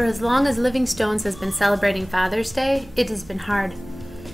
For as long as Living Stones has been celebrating Father's Day, it has been hard.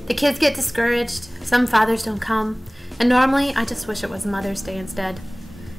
The kids get discouraged, some fathers don't come, and normally I just wish it was Mother's Day instead.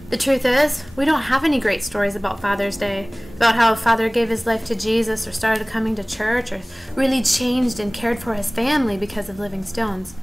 The truth is, we don't have any great stories about Father's Day, about how a father gave his life to Jesus or started coming to church or really changed and cared for his family because of Living Stones.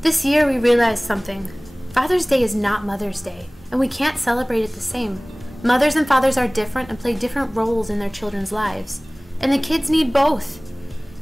This year we realized something. Father's Day is not Mother's Day, and we can't celebrate it the same. Mothers and fathers are different and play different roles in their children's lives, and the kids need both.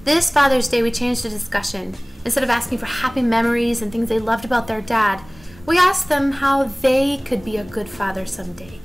This Father's Day we changed the discussion. Instead of asking for happy memories and things they loved about their dad, we asked them how they could be a good father someday.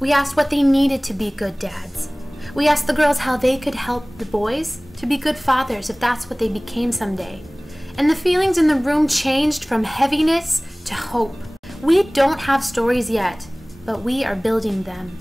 We asked what they needed to be good dads. We asked the girls how they could help the boys to be good fathers if that's what they became someday. And the feelings in the room changed from heaviness to hope. We don't have stories yet, but we are building them.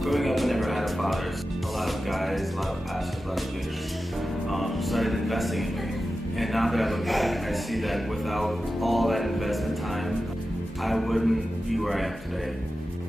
Growing up, I never had a father. A lot of guys, a lot of pastors, a lot of leaders um, started investing in me. And now that I look back, I see that without all that investment time, I wouldn't be where I am today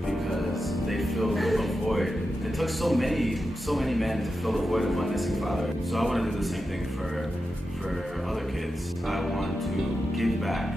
because they filled a void. It took so many, so many men to fill the void of one missing father. So I want to do the same thing for, for other kids. I want to give back.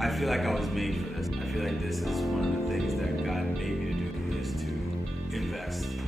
I feel like I was made for this. I feel like this is one of the next.